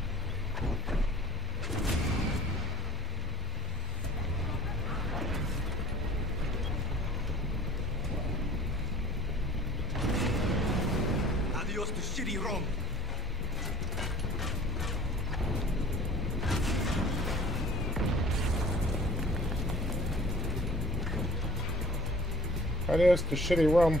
To shitty rum.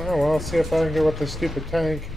Oh well, see if I can get with this stupid tank.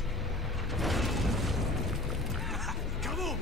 Come on!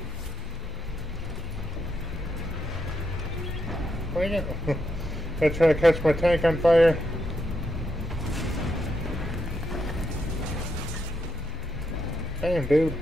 Bring it. Gonna try to catch my tank on fire. Damn, dude.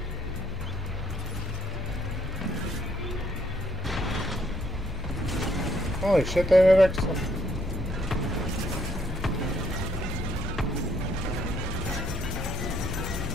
Holy shit, they had extra.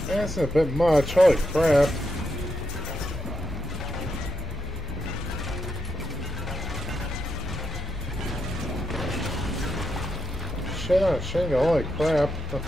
That's a bit much. Holy crap. Shit on shingle, holy crap.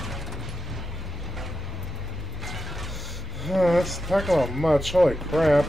That's talking about much, holy crap.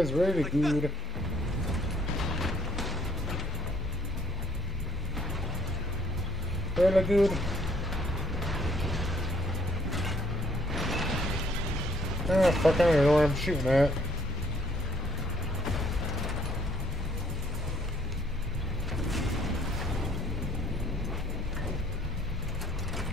Feels really good. Really good. Ah, fuck, I don't even know where I'm shooting at.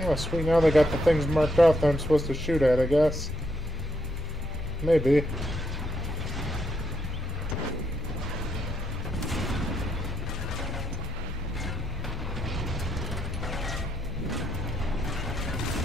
Oh, sweet, now they got the things marked off that I'm supposed to shoot at, I guess. Maybe.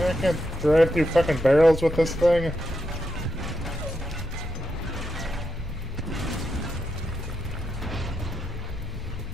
I can't drive through fucking barrels with this thing.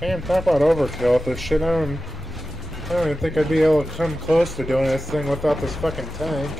Damn, talk about overkill with this shit. I don't, I don't even think I'd be able to come close to doing this thing without this fucking tank.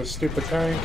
This stupid tank.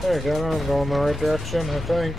There you go, I'm going the right direction, I think.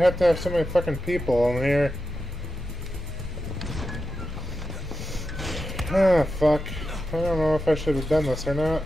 Have to have so many fucking people in here. Ah, fuck. I don't know if I should have done this or not.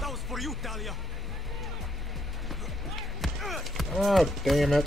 That was for you, Talia. Oh, damn it.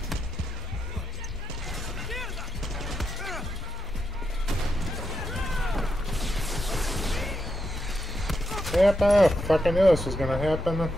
Yep, I fucking knew this was gonna happen.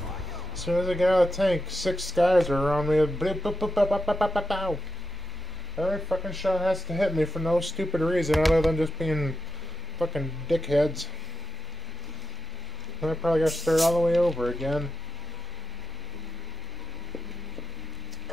As soon as I get out of the tank, six guys are around me. Blip, boop, boop, boop, boop, boop, boop, bow. Every fucking shot has to hit me for no stupid reason other than just being fucking dickheads. And I probably gotta start all the way over again.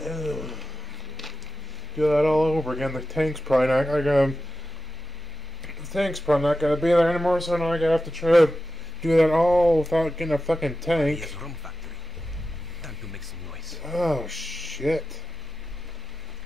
Do that all over again. The tank's probably not gonna. The tank's probably not gonna be there anymore, so now I gotta have to try to do that all without getting a fucking tank. Oh shit.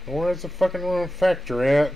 Where's the fucking room factor at?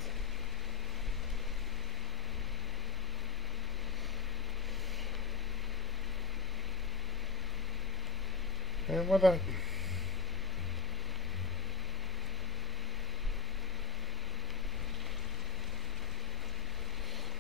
And what the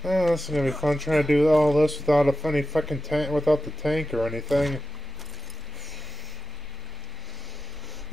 Oh, this is gonna be fun trying to do all this without a funny fucking tank, without the tank or anything.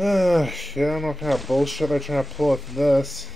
Shit, I don't know what kind of bullshit I'm trying to pull with this.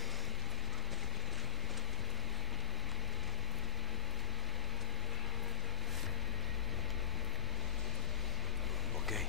Okay.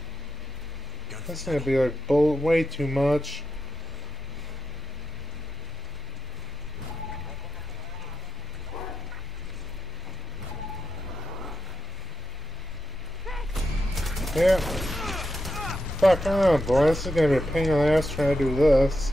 That's gonna be like bull way too much. Yeah. Fuck on, boy. This is gonna be a pain in the ass trying to do this.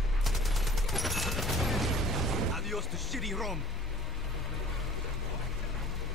Adios to shitty rum.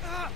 Oh,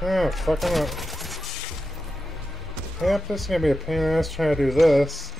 ah, fuck on up. Yep, this is gonna be a pain in the ass trying to do this.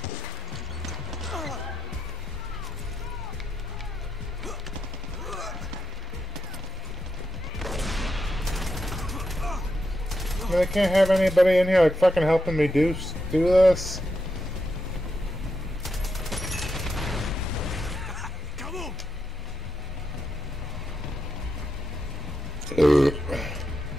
Can't have anybody in here like fucking helping me do do this. Come on.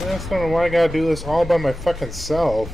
I just don't know why I gotta do this all by my fucking self.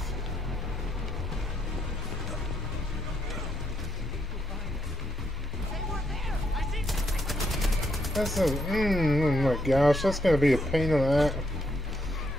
This is, mm, oh my gosh, that's gonna be a pain in the ass.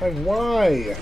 Why?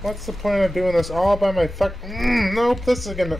What's the point of doing this all by my fuck? Mm, nope, this is gonna.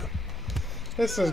This is.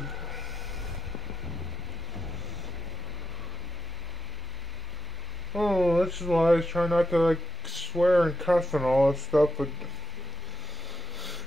Oh, this is why I trying not to like swear and cuss and all this stuff, but.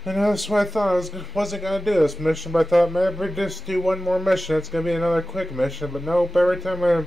And that's why I thought I was, wasn't gonna do this mission, but I thought maybe just do one more mission. It's gonna be another quick mission, but nope. Every time I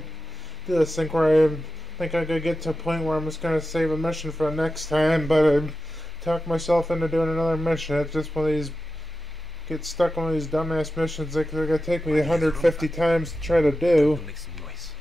do this thing where I think I could get to a point where I'm just gonna save a mission for the next time, but I talk myself into doing another mission. It's just one of these get stuck on one of these dumbass missions that are gonna take me 150 times to try to do. Make some noise.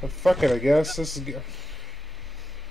But fuck it, I guess this is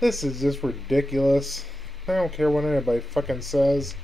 this is just ridiculous. I don't care what anybody fucking says.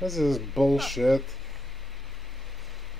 This is bullshit.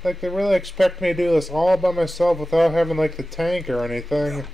Like they really expect me to do this all by myself without having like the tank or anything.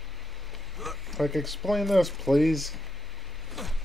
Like explain this, please.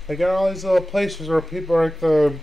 They got all these little places where people are like the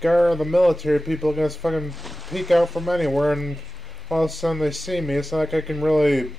guard or the military people can just fucking peek out from anywhere and all of a sudden they see me. It's not like I can really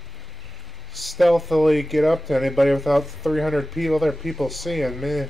stealthily get up to anybody without 300 people, other people seeing me.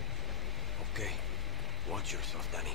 Okay. Watch yourself, Dani.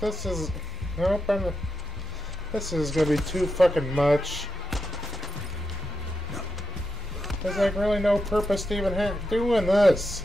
This is. Nope, I'm. This is gonna be too fucking much. There's like really no purpose to even doing this.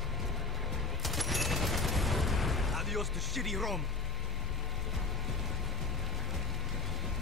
Adios to shitty Rome.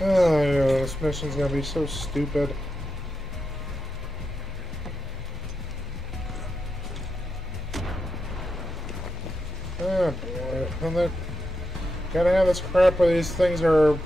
Oh, yeah, this mission's gonna be so stupid. This crap where these things are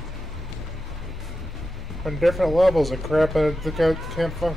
on different levels of crap and guy can't fuck.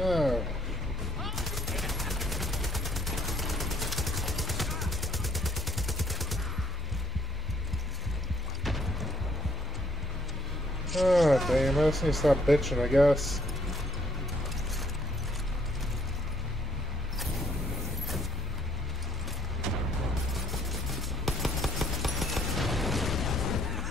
Oh. Oh, damn, I just need to stop bitching, I guess.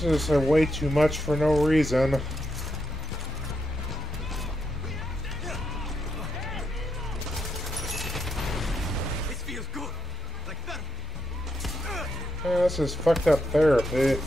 This is way too much for no reason. This feels good. Like that. Yeah, this is fucked up therapy.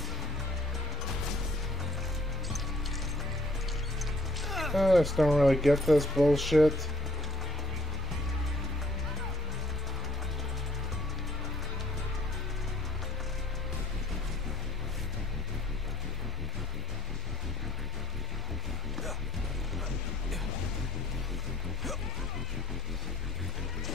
I just don't really get this bullshit.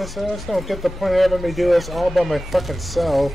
I I just don't get the point of having me do this all by my fucking self.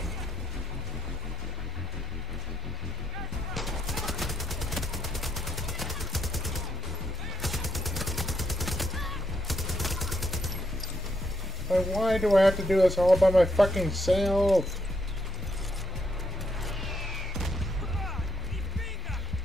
Like, why do I have to do this all by my fucking self?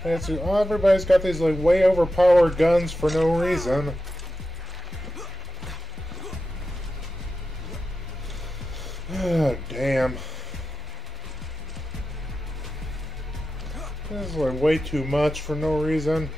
And it's, everybody's got these like way overpowered guns for no reason. This is like way too much for no reason.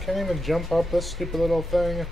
Can't even jump up this stupid little thing.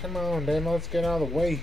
Come on, damn, let's get out of the way.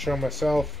Show myself.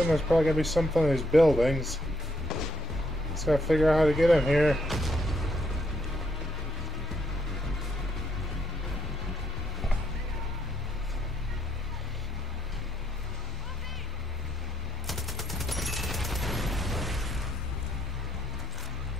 Well, there's probably gonna be something in these buildings. Just gotta figure out how to get in here.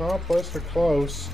Oh, place are close.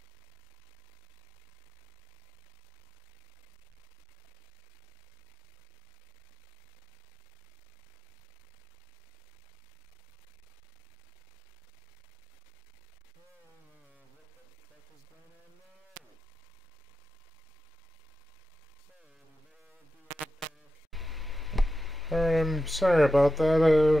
Sorry about that. Uh,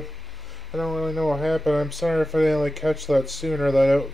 I don't really know what happened. I'm sorry if I didn't like catch that sooner. That it,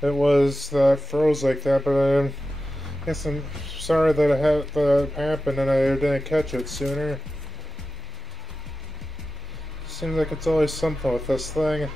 it was that it froze like that. But I guess I'm sorry that it had that happened and I didn't catch it sooner. Seems like it's always something with this thing.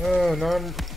Oh. Uh,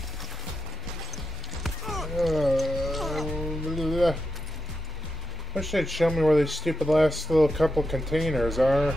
wish they'd show me where these stupid last little couple containers are.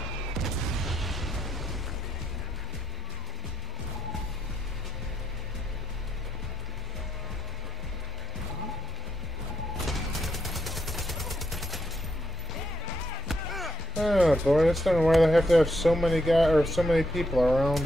Oh boy, don't know why they have to have so many guys or so many people around.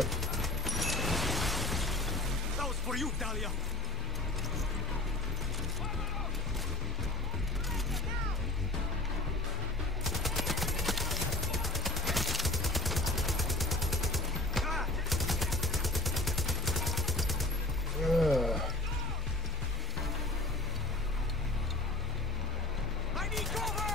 That was for you, Talia.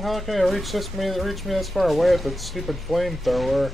How can it reach this me reach me this far away with its stupid flamethrower?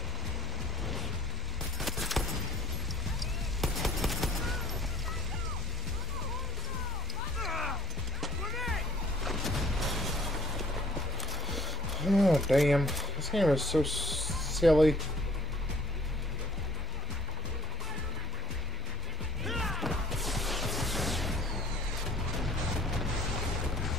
Oh damn. This game is so s-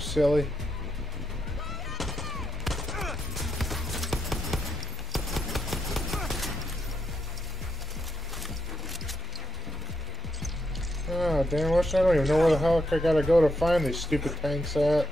silly. Silly. Oh, damn, I don't even know where the hell I gotta go to find these stupid tanks at.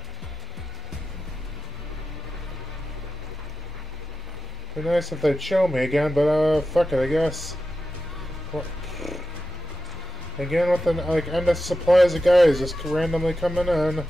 Be nice if they'd show me again, but uh, fuck it, I guess. What? Again with the like endless supplies of guys just randomly coming in.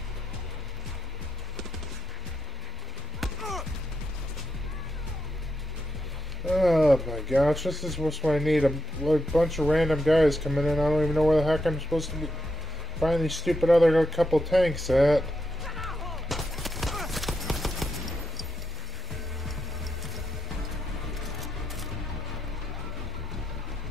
This is what I need. A like, bunch of random guys coming in. I don't even know where the heck I'm supposed to be. Find these stupid other couple tanks at.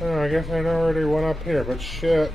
Oh, I guess I already went up here, but shit.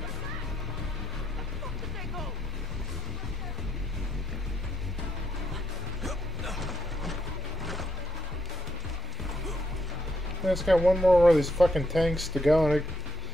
Just got one more of these fucking tanks to go, and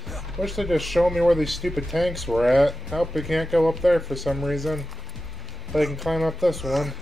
I wish they'd just show me where these stupid tanks were at. I hope we can't go up there for some reason. But I can climb up this one.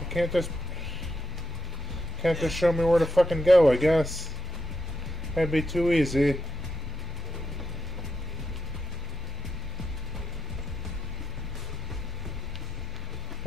I can't just... Can't just show me where to fucking go, I guess. That'd be too easy.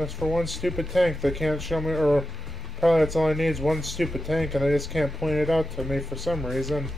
That's for one stupid tank. They can't show me, or probably that's all I need is one stupid tank, and they just can't point it out to me for some reason.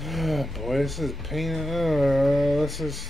Boy, this is pain. Uh, this is.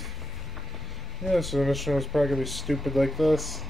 Yeah, this mission was probably gonna be stupid like this.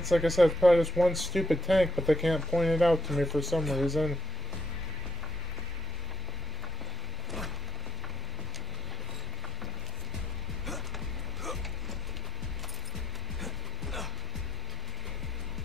It's like I said, probably just one stupid tank, but they can't point it out to me for some reason.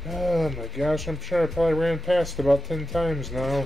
Oh my gosh, I'm sure I probably ran past about 10 times now.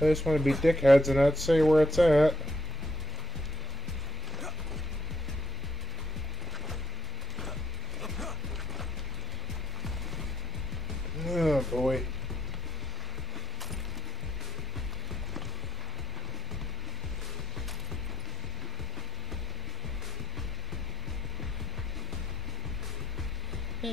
I just want to be dickheads and not say where it's at.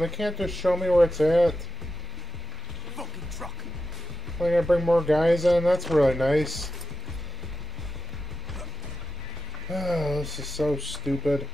They can't just show me where it's at. Fucking truck. They're gonna bring more guys in? That's really nice. Oh, this is so stupid.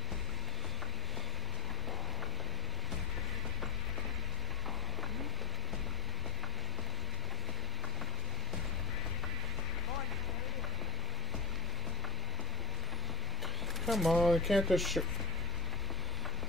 Come on, I can't just sh-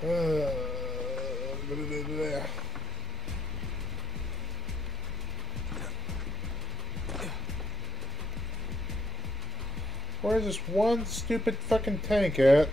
uh, Where's this one stupid fucking tank at?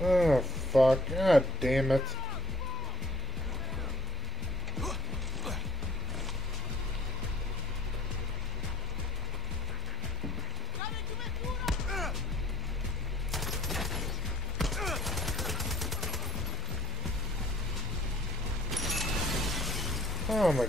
Oh, fuck. God damn it.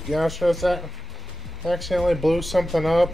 Gosh, that's that accidentally blew something up.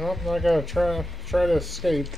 Oh, I gotta try try to escape.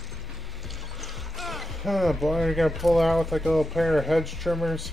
Oh boy, I gotta pull out with like a little pair of hedge trimmers.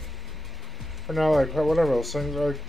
Or not like whatever those things are. Like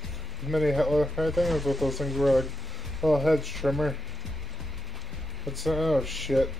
mini, I think that's what those things were like. A little hedge trimmer. What's oh shit.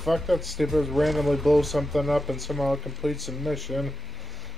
Fuck that stupid randomly blow something up and somehow it completes a mission.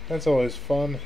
That's always fun.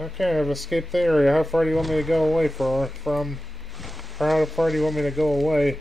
Okay, I've escaped the area. How far do you want me to go away for, from? Or how far do you want me to go away?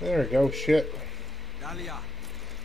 There we go, shit. Talia,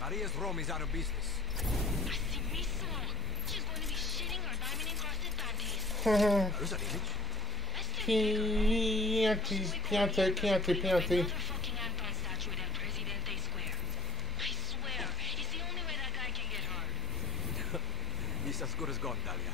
Maria's room is out of business. Así mismo. She's going to be shitting her diamond encrusted panties. There's an image. Pianti, pianti, pianti, pianti. Another fucking Anton statue in El Presidente Square. I swear, it's the only way that guy can get hard. He's as good as gone, Talia.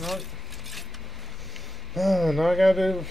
No. Now I gotta do.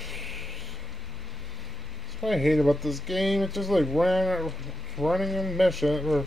That's what I hate about this game. It's just like run, running a mission or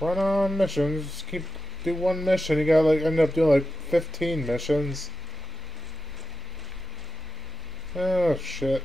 run on missions. Just keep do one mission. You gotta like end up doing like fifteen missions. Oh shit.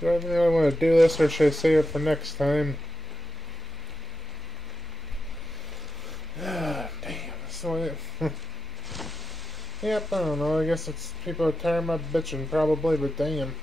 Do I really want to do this or should I save it for next time? Ah, damn. So it, Yep, I don't know. I guess it's people are tired of my bitching probably, but damn.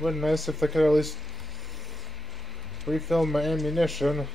Would nice if they could at least refill my ammunition.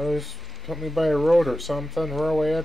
At put me by a road or something? That.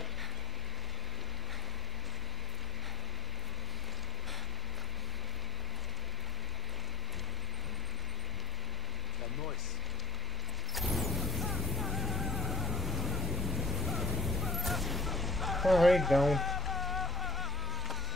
Oh, he gone.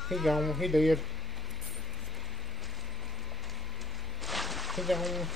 He gone. He did. He gone.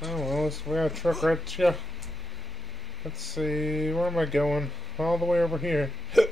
Oh well, let's- we got a truck right here. Let's see, where am I going? All the way over here.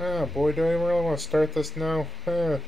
Ah, boy, do I really want to start this now? Uh, I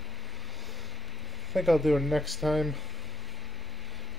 think I'll do it next time.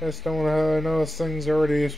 I just don't want to have, I know this thing's already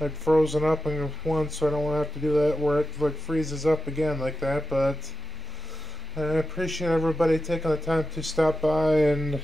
like frozen up in once, so I don't want to have to do that where it like freezes up again like that, but I appreciate everybody taking the time to stop by and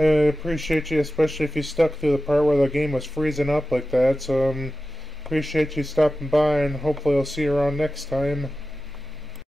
I appreciate you, especially if you stuck through the part where the game was freezing up like that, so um, appreciate you stopping by and hopefully I'll see you around next time.